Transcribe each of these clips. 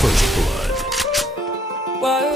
First Blood. Whoa.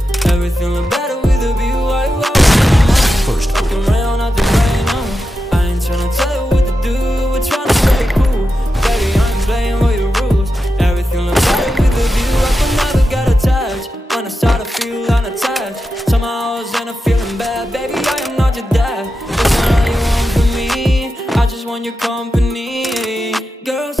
Feel unattached Somehow I was in a feeling bad. Baby, I am not your dad. It's not all you want from me. I just want your company. Girls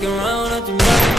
Rocking around at the right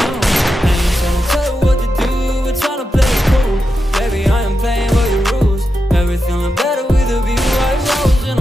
I ain't tryna tell you what to do, we're tryna play it cool. Baby, I am playing by your rules. Everything better with view rose in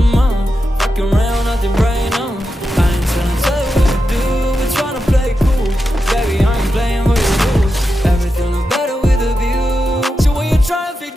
now I ain't tryna tell you what to do, we're play it cool. Baby, I am playing by your rules. Everything better with view. So when you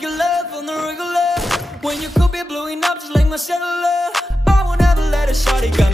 to love on the regular When you could be blowing up just like my cellular I won't ever let a got me